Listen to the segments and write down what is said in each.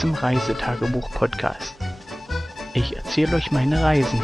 Zum Reisetagebuch-Podcast. Ich erzähle euch meine Reisen.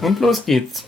Und los geht's.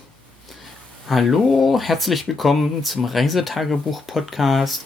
Hallo, herzlich willkommen zum Reisetagebuch-Podcast.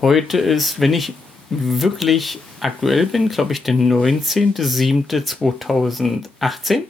Heute ist, wenn ich wirklich aktuell bin, glaube ich, der 19.07.2018.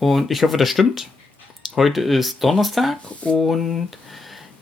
Und ich hoffe, das stimmt. Heute ist Donnerstag und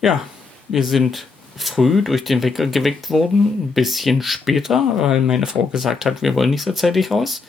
ja, wir sind früh durch den Wecker geweckt worden, ein bisschen später, weil meine Frau gesagt hat, wir wollen nicht so zeitig raus.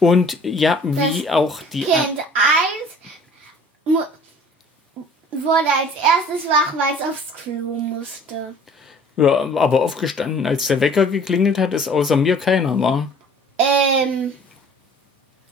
Und ja, wie Das auch die. Kind 1 wurde als erstes wach, weil es aufs Klo musste. Ja, aber aufgestanden, als der Wecker geklingelt hat, ist außer mir keiner war. Ähm,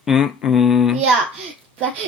Mm -mm. ja.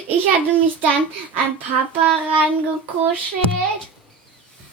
Ich hatte mich dann an Papa rangekuschelt,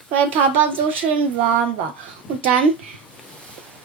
weil Papa so schön warm war. Und dann,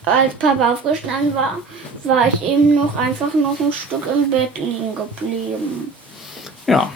als Papa aufgestanden war, war ich eben noch einfach noch ein Stück im Bett liegen geblieben. Ja.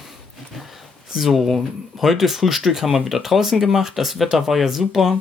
So, heute Frühstück haben wir wieder draußen gemacht. Das Wetter war ja super.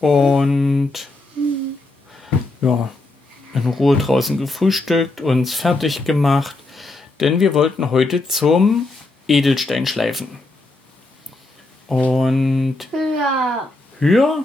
Und ja, in Ruhe draußen gefrühstückt, uns fertig gemacht. Denn wir wollten heute zum Edelstein schleifen. Und Ja, Hür?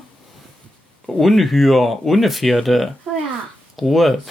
Ohne Hür, ohne Pferde. ja. Ruhe.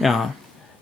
Ja,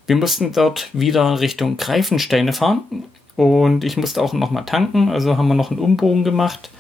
wir mussten dort wieder Richtung Greifensteine fahren und ich musste auch noch mal tanken, also haben wir noch einen Umbogen gemacht.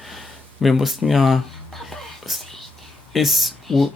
Wir mussten ja ist U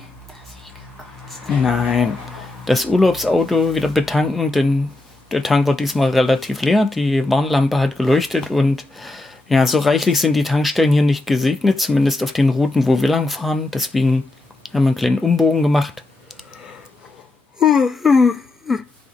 Nein, das Urlaubsauto wieder betanken, denn der Tank war diesmal relativ leer, die Warnlampe hat geleuchtet und ja, so reichlich sind die Tankstellen hier nicht gesegnet, zumindest auf den Routen, wo wir lang fahren. Deswegen haben wir einen kleinen Umbogen gemacht.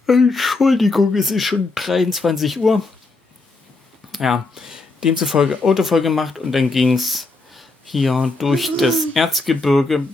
Entschuldigung, es ist schon 23 Uhr. Ja, demzufolge Auto voll gemacht und dann ging es hier durch das Erzgebirge.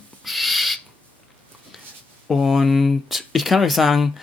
Und ich kann euch sagen,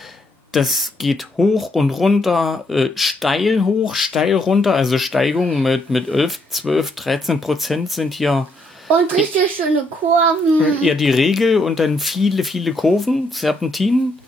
das geht hoch und runter, äh, steil hoch, steil runter, also Steigungen mit, mit 11, 12, 13 Prozent sind hier Und richtig schöne Kurven. eher die Regel und dann viele, viele Kurven, Serpentinen.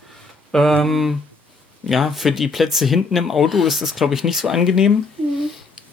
Ähm, ja, für die Plätze hinten im Auto ist das, glaube ich, nicht so angenehm.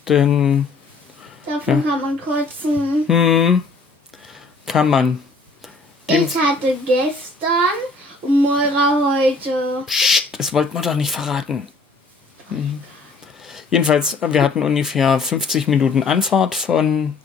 Denn Davon kann man kurzen. hm, kann man. Dem, Ich hatte gestern und Moira heute. Psst, das wollten wir doch nicht verraten. Hm. Jedenfalls, wir hatten ungefähr 50 Minuten Anfahrt von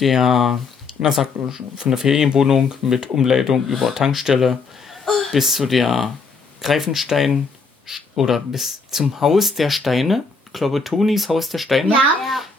der, na sag, von der Ferienwohnung mit Umleitung über Tankstelle bis zu der Greifenstein oder bis zum Haus der Steine. Ich glaube, Tonis Haus der Steine Ja.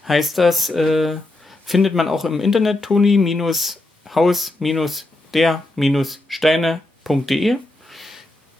Heißt das, äh, findet man auch im Internet toni-haus-der-steine.de,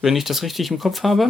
wenn ich das richtig im Kopf habe.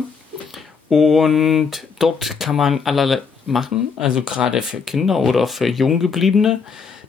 Und dort kann man allerlei machen, also gerade für Kinder oder für Junggebliebene.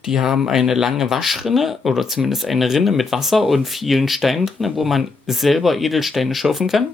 Die haben eine lange Waschrinne oder zumindest eine Rinne mit Wasser und vielen Steinen drin, wo man selber Edelsteine schürfen kann.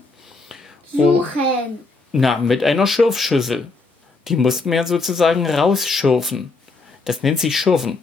Suchen. Na, mit einer Schürfschüssel. Die mussten wir sozusagen rausschürfen. Das nennt sich Schürfen.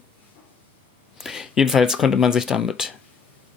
Jedenfalls konnte man sich da mit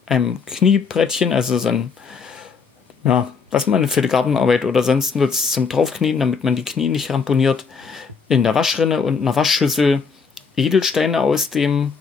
einem Kniebrettchen, also so ein, ja, was man für die Gartenarbeit oder sonst nutzt zum Draufknien, damit man die Knie nicht ramponiert, in der Waschrinne und einer Waschschüssel Edelsteine aus dem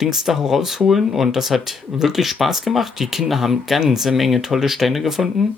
Dings da rausholen. Und das hat wirklich Spaß gemacht. Die Kinder haben ganze Menge tolle Steine gefunden.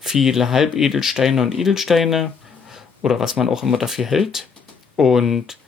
Viele Halbedelsteine und Edelsteine oder was man auch immer dafür hält. Und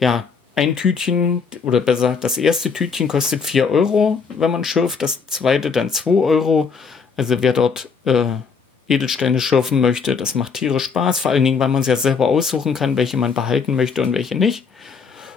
ja, ein Tütchen oder besser, das erste Tütchen kostet 4 Euro, wenn man schürft, das zweite dann 2 Euro. Also wer dort äh, Edelsteine schürfen möchte, das macht tierisch Spaß, vor allen Dingen, weil man es ja selber aussuchen kann, welche man behalten möchte und welche nicht.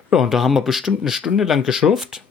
Ja, und da haben wir bestimmt eine Stunde lang geschürft.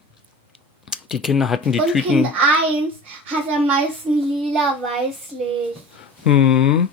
Die Kinder hatten die Und Tüten. Kind 1 hat am meisten lila-weißlich. Hm.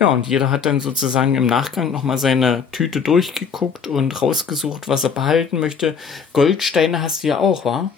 Ja, und jeder hat dann sozusagen im Nachgang nochmal seine Tüte durchgeguckt und rausgesucht, was er behalten möchte. Goldsteine hast du ja auch, wa?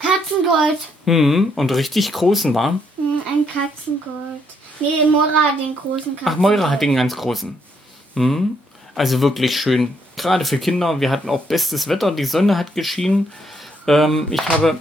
Katzengold. Hm, und richtig großen war. Hm, ein Katzengold. Nee, Moira hat den großen Katzengold. Ach, Moira hat den ganz großen. Hm, also wirklich schön. Gerade für Kinder. Wir hatten auch bestes Wetter. Die Sonne hat geschienen. Ähm, ich habe.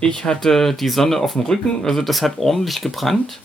Ich hatte die Sonne auf dem Rücken. Also das hat ordentlich gebrannt.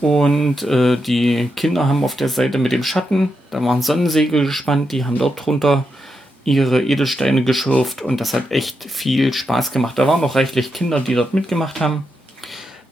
Und äh, die Kinder haben auf der Seite mit dem Schatten, da waren Sonnensegel gespannt, die haben dort drunter ihre Edelsteine geschürft und das hat echt viel Spaß gemacht. Da waren noch reichlich Kinder, die dort mitgemacht haben.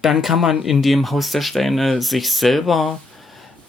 Dann kann man in dem Haus der Steine sich selber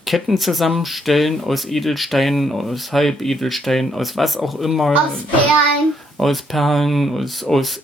Ketten zusammenstellen aus Edelsteinen, aus Halbedelsteinen, aus was auch immer. Aus Perlen. Aus Perlen, aus, aus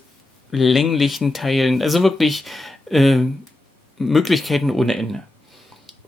länglichen Teilen. Also wirklich äh, Möglichkeiten ohne Ende.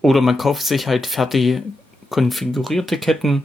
Oder man kauft sich halt fertig konfigurierte Ketten.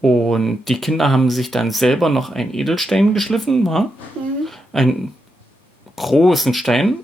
Und die Kinder haben sich dann selber noch einen Edelstein geschliffen, wa? Mhm. einen großen Stein.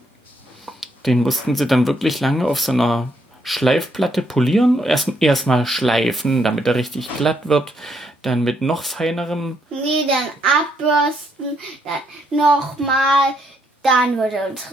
Den mussten sie dann wirklich lange auf so einer Schleifplatte polieren. Erst erstmal schleifen, damit er richtig glatt wird. Dann mit noch feinerem. Nee, dann abbürsten, dann nochmal, dann wird er uns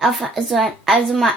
also, also mal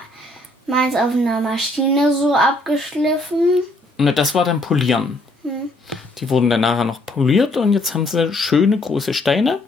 meins auf einer Maschine so abgeschliffen. Na, das war dann Polieren. Hm. Die wurden dann nachher noch poliert und jetzt haben sie schöne große Steine.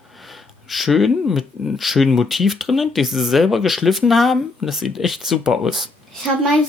Schön, mit einem schönen Motiv drinnen, die sie selber geschliffen haben. Und das sieht echt super aus. Ich habe mein,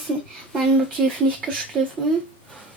mein Motiv nicht geschliffen.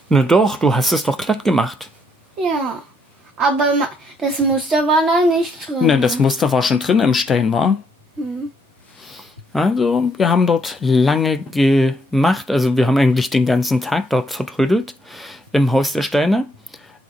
Na doch, du hast es doch glatt gemacht. Ja, aber das Muster war da nicht drin. Ne, das Muster war schon drin im Stein, war. Hm. Also, wir haben dort lange gemacht. Also, wir haben eigentlich den ganzen Tag dort vertrödelt im Haus der Steine.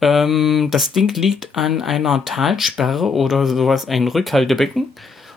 Ähm, das Ding liegt an einer Talsperre oder sowas, ein Rückhaltebecken.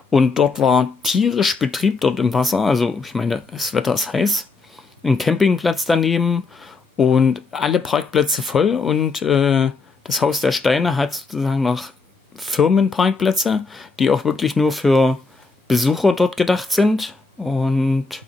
Und dort war tierisch Betrieb dort im Wasser. Also, ich meine, das Wetter ist heiß. Ein Campingplatz daneben und alle Parkplätze voll. Und äh, das Haus der Steine hat sozusagen noch Firmenparkplätze, die auch wirklich nur für Besucher dort gedacht sind. Und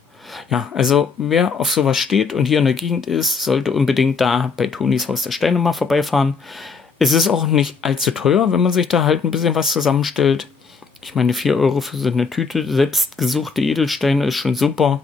ja, also wer auf sowas steht und hier in der Gegend ist, sollte unbedingt da bei Tonis Haus der Steine mal vorbeifahren. Es ist auch nicht allzu teuer, wenn man sich da halt ein bisschen was zusammenstellt. Ich meine, 4 Euro für so eine Tüte selbstgesuchte Edelsteine ist schon super.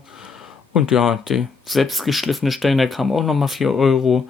Und ja, die selbstgeschliffene Steine kam auch nochmal 4 Euro.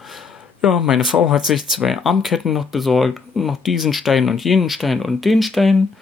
Ja, meine Frau hat sich zwei Armketten noch besorgt, noch diesen Stein und jenen Stein und den Stein.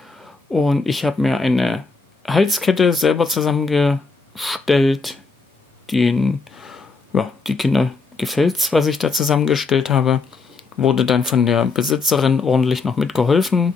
Und ich habe mir eine Halskette selber zusammengestellt. Den, ja, die Kinder gefällt's, was ich da zusammengestellt habe. Wurde dann von der Besitzerin ordentlich noch mitgeholfen.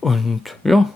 Und ja,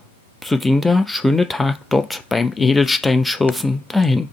so ging der schöne Tag dort beim Edelsteinschürfen dahin.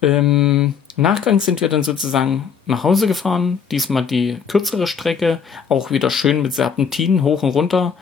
Im Nachgang sind wir dann sozusagen nach Hause gefahren. Diesmal die kürzere Strecke, auch wieder schön mit Serpentinen hoch und runter.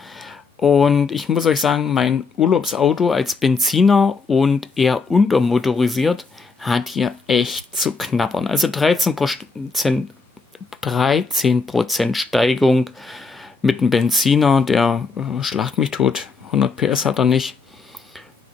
Und ich muss euch sagen, mein Urlaubsauto als Benziner und eher untermotorisiert hat hier echt zu knabbern. Also 13%, 13 Steigung mit einem Benziner, der äh, schlacht mich tot. 100 PS hat er nicht.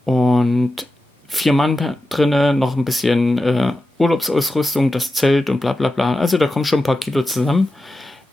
Und vier Mann drinnen, noch ein bisschen äh, Urlaubsausrüstung, das Zelt und bla bla bla. Also da kommen schon ein paar Kilo zusammen.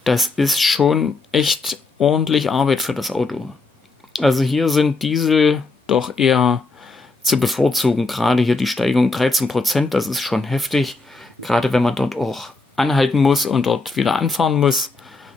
Das ist schon echt ordentlich Arbeit für das Auto. Also hier sind Diesel doch eher zu bevorzugen. Gerade hier die Steigung 13 Prozent, das ist schon heftig. Gerade wenn man dort auch anhalten muss und dort wieder anfahren muss.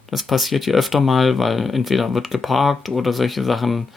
Das passiert hier öfter mal, weil entweder wird geparkt oder solche Sachen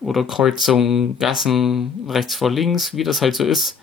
oder Kreuzungen, Gassen, rechts vor links, wie das halt so ist.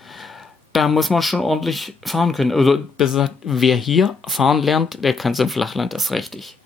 Da muss man schon ordentlich fahren können. Oder besser, wer hier fahren lernt, der kann es im Flachland das richtig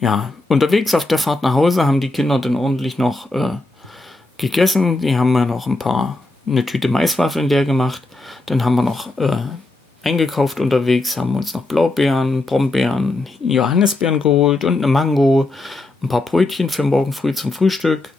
ja, unterwegs auf der Fahrt nach Hause haben die Kinder dann ordentlich noch äh, gegessen. Die haben mir noch ein paar, eine Tüte Maiswaffeln leer gemacht. Dann haben wir noch äh, eingekauft unterwegs, haben uns noch Blaubeeren, Brombeeren, Johannisbeeren geholt und eine Mango, ein paar Brötchen für morgen früh zum Frühstück.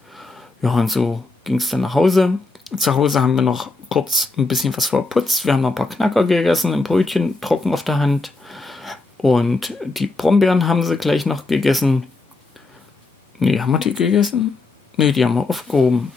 Ja, und so ging es dann nach Hause. Zu Hause haben wir noch kurz ein bisschen was verputzt. Wir haben noch ein paar Knacker gegessen, ein Brötchen trocken auf der Hand. Und die Brombeeren haben sie gleich noch gegessen. Nee, haben wir die gegessen? Nee, die haben wir aufgehoben.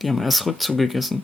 Die haben wir erst rückzu gegessen.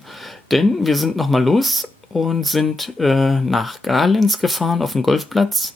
Denn wir sind nochmal los und sind äh, nach Galens gefahren auf den Golfplatz.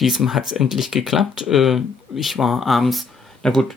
Diesem hat es endlich geklappt. Äh, ich war abends, na gut,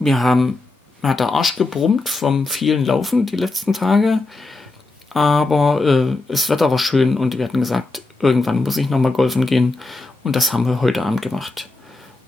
wir haben, hat der Arsch gebrummt vom vielen Laufen die letzten Tage. Aber äh, das Wetter war schön und wir hatten gesagt, irgendwann muss ich nochmal golfen gehen. Und das haben wir heute Abend gemacht.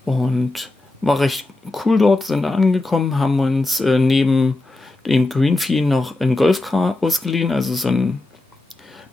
Und war recht cool dort, sind da angekommen, haben uns äh, neben dem Greenfee noch ein Golfcar ausgeliehen, also so einen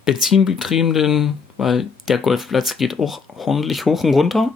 benzinbetriebenen, weil der Golfplatz geht auch ordentlich hoch und runter.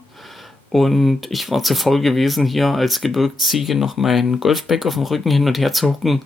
Und ich war zu faul gewesen, hier als Gebirgsziege noch meinen Golfbag auf dem Rücken hin und her zu hucken.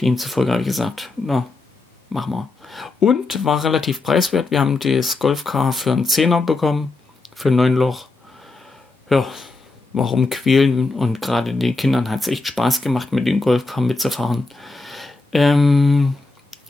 Demzufolge habe ich gesagt, na, mach mal. Und war relativ preiswert. Wir haben das Golfcar für einen Zehner bekommen, für ein neun Loch. Ja, warum quälen? Und gerade den Kindern hat es echt Spaß gemacht, mit dem Golfcar mitzufahren. Ähm,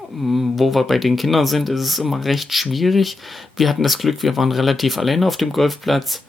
wo wir bei den Kindern sind, ist es immer recht schwierig. Wir hatten das Glück, wir waren relativ alleine auf dem Golfplatz.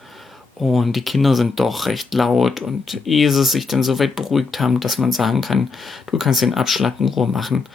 Und die Kinder sind doch recht laut und ehe sie sich dann so weit beruhigt haben, dass man sagen kann, du kannst den Abschlag in Ruhe machen,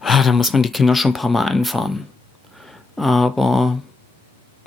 da muss man die Kinder schon ein paar Mal anfahren. Aber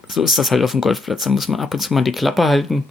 so ist das halt auf dem Golfplatz. Da muss man ab und zu mal die Klappe halten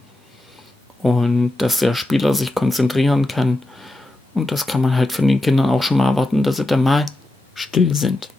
und dass der Spieler sich konzentrieren kann. Und das kann man halt von den Kindern auch schon mal erwarten, dass sie dann mal still sind.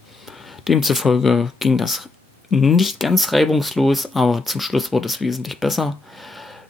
Demzufolge ging das nicht ganz reibungslos, aber zum Schluss wurde es wesentlich besser.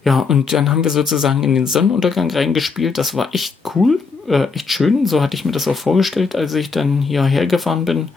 Ja, und dann haben wir sozusagen in den Sonnenuntergang reingespielt. Das war echt cool, äh, echt schön. So hatte ich mir das auch vorgestellt, als ich dann hierher gefahren bin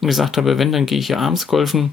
und gesagt habe, wenn, dann gehe ich hier abends golfen.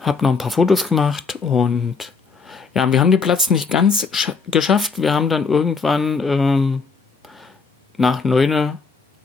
Hab noch ein paar Fotos gemacht und ja, wir haben den Platz nicht ganz geschafft. Wir haben dann irgendwann ähm, nach neune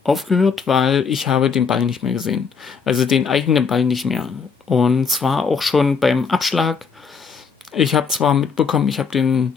aufgehört, weil ich habe den Ball nicht mehr gesehen. Also den eigenen Ball nicht mehr. Und zwar auch schon beim Abschlag. Ich habe zwar mitbekommen, ich habe den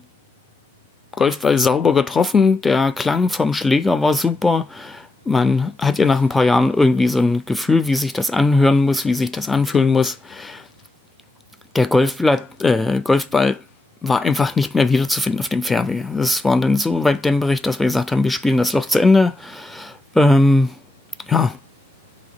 Golfball sauber getroffen, der Klang vom Schläger war super. Man hat ja nach ein paar Jahren irgendwie so ein Gefühl, wie sich das anhören muss, wie sich das anfühlen muss. Der Golfball, äh, Golfball war einfach nicht mehr wiederzufinden auf dem Fairway. Es war dann so weit dämmerig, dass wir gesagt haben, wir spielen das Loch zu Ende. Ähm, ja,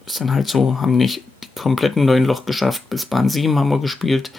ist dann halt so, haben nicht die kompletten neuen Loch geschafft. Bis Bahn 7 haben wir gespielt.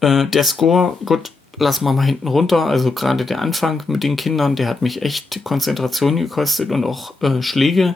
Äh, der Score, gut, lassen wir mal hinten runter. Also gerade der Anfang mit den Kindern, der hat mich echt Konzentration gekostet und auch äh, Schläge.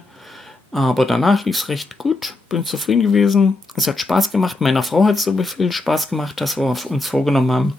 Aber danach lief es recht gut, bin zufrieden gewesen. Es hat Spaß gemacht. Meiner Frau hat so viel Spaß gemacht, dass wir uns vorgenommen haben,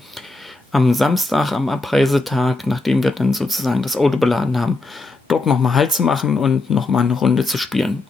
am Samstag, am Abreisetag, nachdem wir dann sozusagen das Auto beladen haben, dort nochmal Halt zu machen und nochmal eine Runde zu spielen.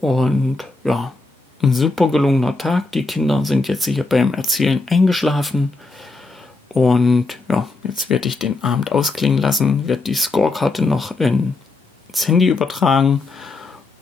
Und ja, ein super gelungener Tag. Die Kinder sind jetzt hier beim Erzählen eingeschlafen. Und ja, jetzt werde ich den Abend ausklingen lassen, werde die Scorekarte noch ins Handy übertragen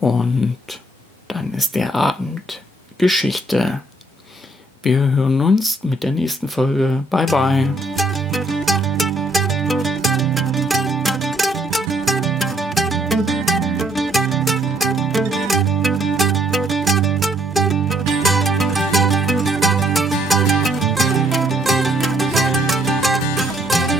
und dann ist der Abend Geschichte. Wir hören uns mit der nächsten Folge. Bye bye.